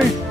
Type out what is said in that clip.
go.